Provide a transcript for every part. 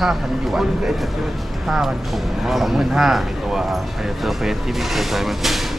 ห้าพันหยวนคนเคยเห็นใช่ไหมห้าพันถุงสองหมื่นห้าไอ้ตัวไอ้เซอร์เฟซที่พี่เคยใช้มัน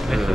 เออ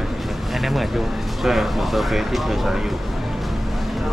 อันนี้เหมือนอยู่ใช่เหมือนเซอร์เฟซที่เคยใช้อยู่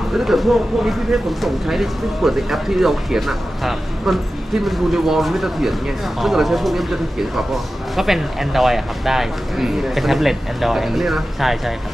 แล้วถ้าเกิดพวกพวกนี้พี่เพชรขนส่งใช้ได้ที่เปิดในแอปที่เราเขียนอะครับมันที่มันดูในวอลมันไม่เสถียรไงถ้าเกิดเราใช้พวกนี้มันจะเสถียรกว่าป่ะก็เป็น Android อะครับได้อืมเป็นแท็บเล็ต Android อันนี้นะใช่ใช่ครับ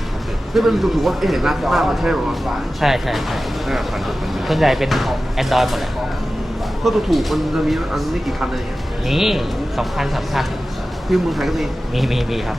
ซึ่งมันดูถูกว่าเอ๊ะเห็นร้านข้างล่างมันใช่หรอวะใช่ใช่ใช่ห้าพันหกพันส่วนใหญ่เป็น Android หมดเลยก็ดูถูกมันจะมีอันนี้กี่คันอะไรเงี้ยนี่สองพันสามพันที่เมืองไทยก็มีมีมีมีครับ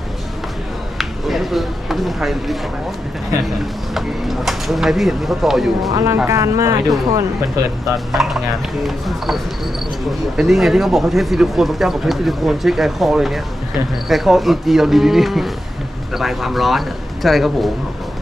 ตัวนี้คือตัวที่เมืองไทยรีบเข้าไปเมืองไทยพี่เห็นมีเขาต่ออยู่โอ้อลังการมากเอไปทุดูกคนเพลินๆตอนนั่งทำงานเป็นนี่ไงที่เขาบอกเขาใช้ซิลิโคนพระเจ้าบอกใช้ซิลิโคนเช็คไอคออะไรเนี้ยไอคออีจีเราดีดีนี่อืมระบายความร้อนเหรอใช่ครับผม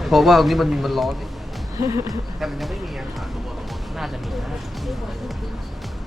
เพราะว่าตรงนี้มันมันร้อนนี่แต่มันยังไม่มีอะน่าจะมีนะ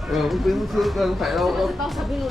เออมันเป็นซื้อเกินใส่เราเรา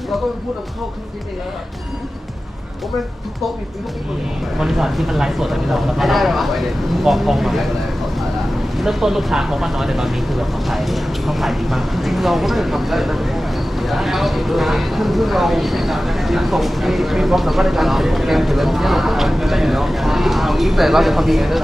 เราต้องพูดเอาเข้าเครื่องคิดเองแล้วอะผมเป็นทุกโต๊ะมีทุกคนวันก่อนที่มันไลฟ์สดอะพี่เราแล้วก็ไม่ได้หรอกองกองมา เริ่มต้นลูกค้าเขาก็น้อยแต่ตอนนี้คือแบบเขาขายเขาขายดีมากจริงเราก็น่าจะทำได้นะซึ่งซึ่งเราจริงส่งมีมีความสามารถในการเขียนโปรแกรมเขียนอะไรพวกนี้เราทำได้อยู่แล้วแต่เราจะทำยังไงได้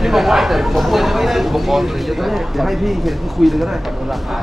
ที่บอกว่าแต่ผมควรจะไม่ได้อุปกรณ์อะไรเยอะก็ได้เดี๋ยวให้พี่เห็นคุยเลยก็ได้ราคา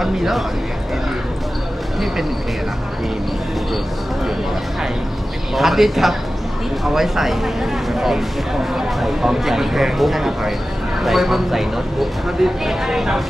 มันมีแล้วเหรออย่างเงี้ยที่เป็นหนึ่งเหรียญอะมีมีมีเจอขายไม่มีฮาร์ดดิสครับ เอาไว้ใส่ความจริงมันแพงบุ๊กอยู่ไทยทำไมมันใส่โน้ตบุ๊กฮาร์ดดิสก์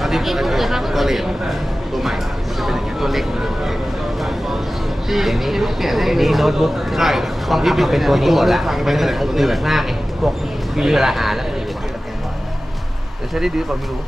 ฮาร์ดดิสก์ตัวเหรียตัวใหม่จะเป็นอย่างเงี้ยตัวเล็กที่ที่เพิ่งเปลี่ยนนี่โน้ตบุ๊กใช่ต้องทำเป็นตัวนี้หมดละไม่ใช่เหนืดมากไงพวกมีเวลาอ่านแล้วเดี๋ยวใช้ได้ดีเปล่าไม่รู้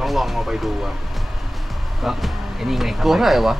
ต้องลองเอาไปดูอะก็ไอ้นี่ไงครับตัวเท่าไหร่วะ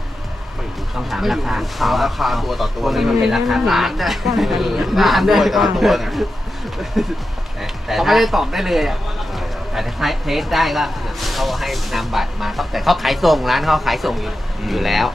ต้องถามไม่รารู้คาถามราคาตัวต่อตัวพวกนี้มันเป็นราคาล้านได้ล้านได้ตัวต่อตัวเนี่ยแต่แต่เขาถ้าไม่ได้ตอบได้เลยอะแต่ถ้าเทสได้ก็เขาให้นำบัตรมาแต่เขาขายส่งร้านเขาขายส่งอยู่อยู่แล้ว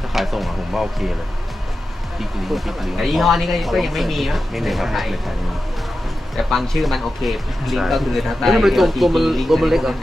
ถ้าขายส่งอะผมว่าโอเคเลยพิกลิงพิกลิงแต่ยี่ห้อนี้ก็ก็ยังไม่มีนะไม่มีครับขายไม่ขายไม่มีแต่ฟังชื่อมันโอเคลิงก์ก็คือทางใต้แล้วทำไมตัวตัวมันตัวมันเล็กเหรออัน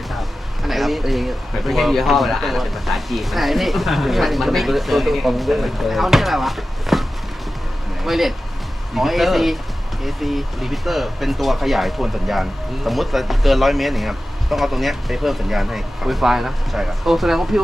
ไหนครับไอ้อย่างเงี้ยไม่ใช่ยี่ห้อเวลาอ่านเป็นภาษาจีนไหนนี่มันไม่ตัวตัวของเรื่องมันเขาเนี่ยอะไรวะไวเลสอ๋อ AC AC รีพิเตอร์ เป็นตัวขยายทวนสัญญาณ สมมติเกินร้อยเมตรอย่างเงี้ยครับ ต้องเอาตรงเนี้ยไปเพิ่มสัญญาณให้ไวไฟนะ ใช่ครับ โอ้แสดงว่าพี่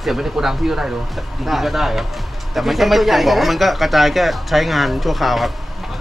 เสียบไปในโกดังพี่ก็ได้ด้วยจริงๆก็ได้ครับ แต่มันก็ไม่ได้บอกว่ามันก็กระจายแค่ใช้งานชั่วคราวครับ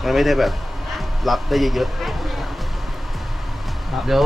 มันไม่ได้แบบรับได้เยอะ เดี๋ยว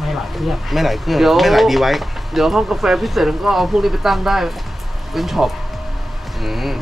ไม่หลายเครื่องๆไม่หลายเครื่อง เดี๋ยว ไม่หลายดีไว้เดี๋ยวห้องกาแฟพิเศษมันก็เอาพวกนี้ไปตั้งได้ เป็นช็อปอืม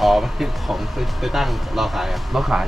อ๋อที่ของไปตั้งรอขายอะเราขาย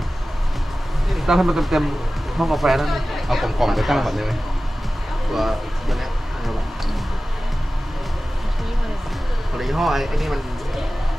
ตั้งให้มันเต็มๆห้องกาแฟนั่นเอากล่องๆไปตั้งก่อนได้ไหมตัวตัวเนี้ยคนละยี่ห้อไอ้นี่มัน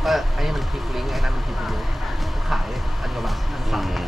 ก็ไอ้นี่มันคลิกลิงก์ไอ้นั่นมันคลิกลิงก์ขายอันกว่าบาทอืม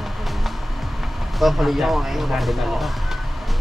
ก็คนละยี่ห้อไงงานเดียวกันหรือเปล่า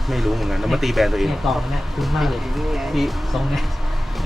ไม่รู้เหมือนกันแล้วมาตีแบรนด์ตัวเองเนี่ยกล่องเนี่ยคุ้มมากเลยนี่ไงพี่ทรงเนี่ย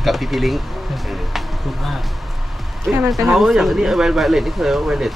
กับพีพีลิงคุ้มมากให้มันเป็นเขาหนังสืออย่างนี้ไวไวเลสนี่เคยว่าไวเลส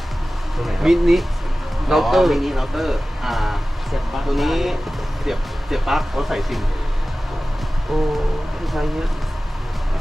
ตรงไหนมินิเราเตอร์มินิเราเตอร์ อ่า เสียบปลั๊กตัวนี้เสียบเสียบปลั๊กเขาใส่ซิม โอ้ที่ใช้เงี้ย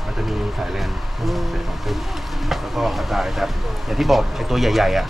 มันจะมีสายแลนใส่สองเส้นแล้วก็กระจายแต่อย่างที่บอกไอ้ตัวใหญ่ๆอะ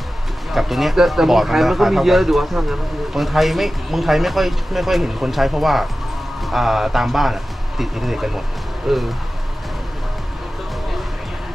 กับตัวเนี้ยแต่แต่เมืองไทยมันก็มีเยอะราคาดูว่าถ้างั้นเมืองไทยไม่เมืองไทยไม่ค่อยไม่ค่อยเห็นคนใช้เพราะว่า อ่าตามบ้านอะ ติดอินเทอร์เน็ตกันหมด เออ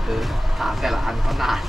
เออถามแต่ละอันเขานาน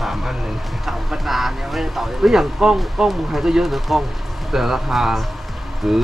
สามอันหนึ่งถามมานานเนี่ยไม่ได้ตอบเลยแล้วอย่างกล้องกล้องเมืองไทยก็เยอะนะกล้อง แต่ราคา หรือ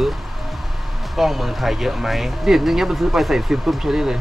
กล้องเมืองไทยเยอะไหมเด่นอย่างเงี้ยมันซื้อไปใส่ซิมตุ้มใช้ได้เลย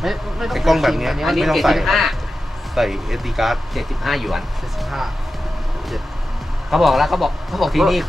ไม่ไม่ต้องไอ้กล้องแบบเนี้ยอันนี้ไม่ต้องเจ็ดใส่ สิบห้า ใส่เอสดีการ์ดเจ็ดสิบห้าหยวน เจ็ดสิบห้าเขาบอกแล้วเขาบอกเขาบอกที่นี่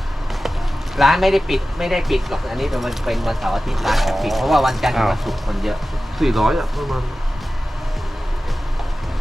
ร้านไม่ได้ปิดไม่ได้ปิดหรอกอันนี้เป็นวันเป็นวันเสาร์อาทิตย์ร้านจะปิดเพราะว่าวันจันทร์ถึงวันศุกร์คนเยอะสี่ร้อยอะประมาณ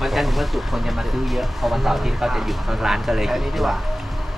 วันจันทร์ถึงวันศุกร์คนจะมาซื้อเยอะพอวันเสาร์อาทิตย์เขาจะหยุดทางร้านก็เลยแต่อันนี้ดีกว่า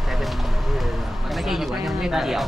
แต่เป็นนี่เลยนะมันไม่ใช่หยวนยังไม่เกี่ยว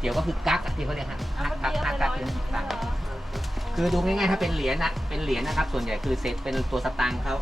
เกี่ยวก็คือกั๊กอะที่เขาเรียกฮะกั๊กกั๊กกั๊กกั๊กคือต่างกันคือดูง่ายๆถ้าเป็นเหรียญนะเป็นเหรียญนะครับ ส่วนใหญ่คือเซตเป็นตัวสตางค์เขา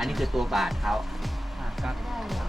อันนี้คือตัวบาทเขากั๊ก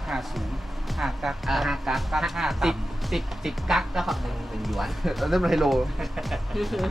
ห้าศูนย์ห้ากักเออห้ากักห้าสิบสิบสิบกักแล้วก็หนึ่งหนึ่งหยวน แล้วนั่นมันไฮโล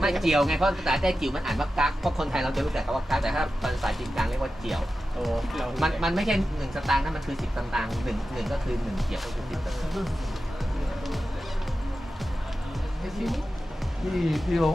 ไม่เจียวไงเพราะภาษาใต้จิ๋วมันอ่านว่ากักเพราะคนไทยเราจะรู้จักคำว่ากักแต่ถ้าภาษาจีนกลางเรียกว่าเจียว โอ้เรามันมันไม่ใช่หนึ่งสตางค์นะมันคือสิบสตางค์หนึ่งหนึ่งก็คือหนึ่งเจียวก็คือสิบสตางค์พี่พี่โล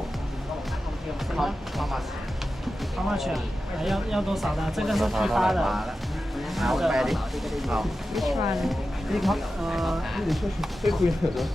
How much 啊？要要多少的？这个是批发的。 เอาแปลดิเอา which one พี่ครับเอ่อพี่ช่วยช่วยคุยหน่อยด้วย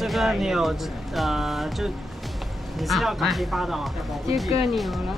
这个你有呃，就你是要搞批发的哦。 จื้อเกอร์เหนียวแล้ว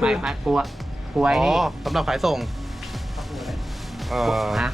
ไม่ไม่กลัวกลัวไอ้ อ๋อ นี่ สำหรับขายส่งเอ่อ ฮะ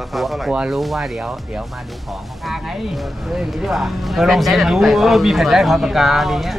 ราคากลัวเท่าไหร่กลัวรู้ว่าเดี๋ยวเดี๋ยวมาดูของของไงเฮ้ยดีกว่าเออลองเช็คดูเออมีแผ่นได้ความปากกาอะไรเงี้ย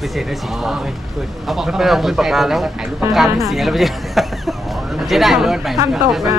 ไปเสร็จได้สีทอปเลยได้นเขาบอกเขาไม่เอาขึ้นปากกาแล้วถ่ายรูปปากกาเป็นสียแล้วไม่ใช่มันจะได้รถใหม่ทำตกนะ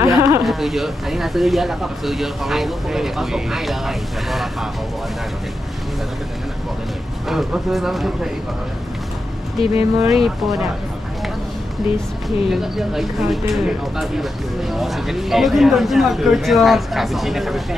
ซื้อเยอะอันนี้นะซื้อเยอะแล้วก็ซื้อเยอะเขาถ่ายรูปพวกนี้เขาส่งให้เลยแต่วก็ราคาเขาบอกได้เราเด็กแต่ถ้าเป็นอย่างนั้นบอกได้เลยเออก็ซื้อแล้วไม่ใช่อีกหรอ The Memory Product display counter โอ้ยขึ้นบนขึ้นมาเกิดเจอ ขาดเชิ้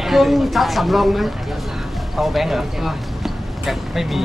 ครื่องชักสำรองไหมเทาแบงค์เหรอจะไม่มี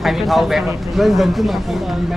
ใครมีเท่าแบงค์เริ่อเดินขึ้นมาคือมีไหม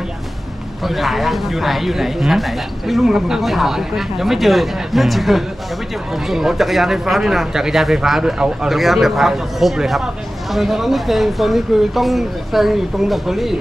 คนขายอะอยู่ไหนอยู่ไหนชั้นไหน ไม่รู้เหมือนกันผมก็ถามยังไม่เจอไม่เจอยังไม่เจอผมส่งรถจักรยานไฟฟ้าด้วยนะ จักรยานไฟฟ้าด้วย เอาอาจักรยานไฟฟ้าครบเลยครับตอนนี้นพเซงโซนนี้คือต้องแซงอยู่ตรงดับเบิลลี่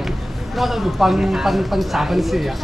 น่าจะอยู่ปันปันปันสามปันสี่อะ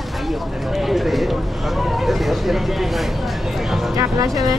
จับแล้วใช่ไหม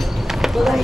วัน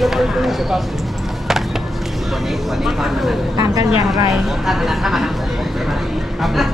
นี้วันนี้ตอนนั้นต่างกันอย่างไรถ้าถ้ามาทางผมผมจะมา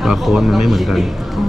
บาร์โค้ดมันไม่เหมือนกันอ๋อ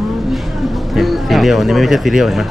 เนี่ยซีเรียลอันนี้ไม่ใช่ซีเรียลเห็นไหม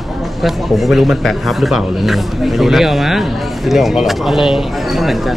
ผมก็ไม่รู้มันแปะทับหรือเปล่าหรือไงไม่รู้นะเรียวมั้งซีเรียลของเขาเหรอมันเลยไม่เหมือนกัน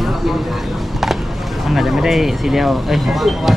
มันอาจจะไม่ได้ซีเรียลเอ้ย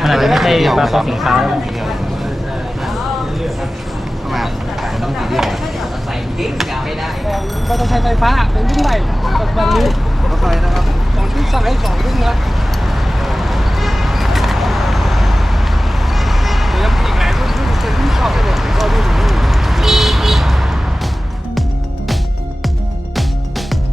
มันอาจจะไม่ใช่ปลาคอสินค้า ต้องใส่กิ๊กยาวไม่ได้มอเตอร์ไซค์ไฟฟ้าเป็นรุ่นใหม่ปัจจุบันนี้รถไฟนะครับของรุ่นสายสองรุ่นนะ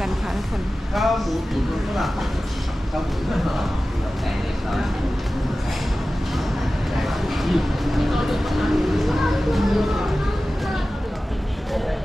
กันค่ะทุกคนข้าวหมูตุ๋นมันฝรั่ง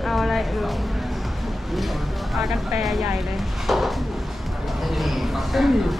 เอาอะไรเอ่ยพากันแปรใหญ่เลย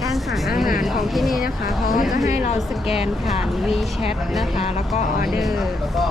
การสั่งอาหารของที่นี่นะคะเขาก็จะให้เราสแกนผ่าน WeChat นะคะ แล้วก็ออเดอร์ แล้วก็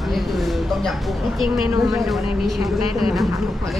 อันนี้คือต้มยำกุ้งจริงๆเมนูมันดูใน WeChat ได้เลยนะคะทุกคน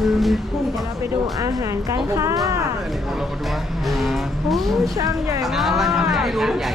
เดี๋ยวเราไปดูอาหารกันค่ะ เรามาดูว่าโอ้ชามใหญ่มาก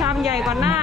ชามใหญ่กว่าหน้า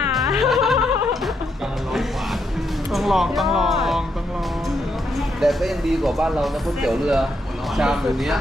ต้องลองต้องลองต้องลองแต่ก็ยังดีกว่าบ้านเรานะก๋วยเตี๋ยวเรือ ชามแบบเนี้ย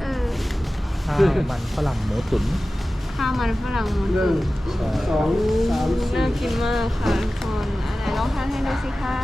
เออข้าวมันฝรั่งหมูตุ๋นข้าวมันฝรั่งหมูหตุ๋นึ่งนสองสามน่ากินมากค่ะทุกคนอะไรลองทานให้ดูสิคะ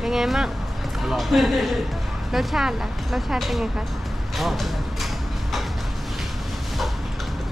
เป็นไงบ้างรสชาติล่ะ รสชาติเป็นไงคะ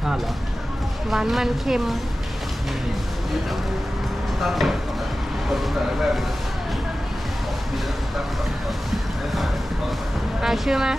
ชาติเหรอ หวานมันเค็ม เอาชื่อมา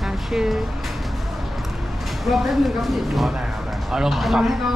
เอาชื่อรอแป๊บนึงครับพี่อารม ณ์เหมือนทำกับให้เขา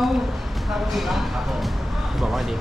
บอกว่าดี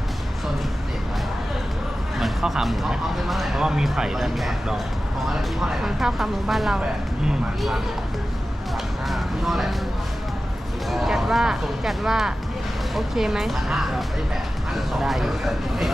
เหมือนข้าวขาหมูไหมเพราะว่ามีไข่ด้วยมีผักดองเหมือนข้าวขาหมูบ้านเราอืมจัดว่าจัดว่า โอเคไหมได้อยู่เดี๋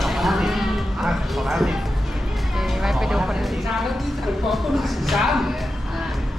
ยวไว้ไปดูคนอื่น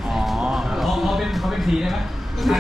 อ๋อขึ้นม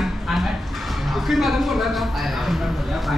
ขึ้นมาทั้งหมดแล้วครับไปแล้วมันหมดแล้วไป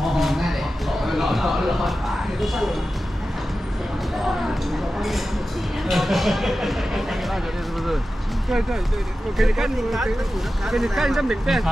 อ๋อง่ายเลยหล่อหล่อหล่อหล่อตาย对对对对，我给你看，我给你看ห下名片。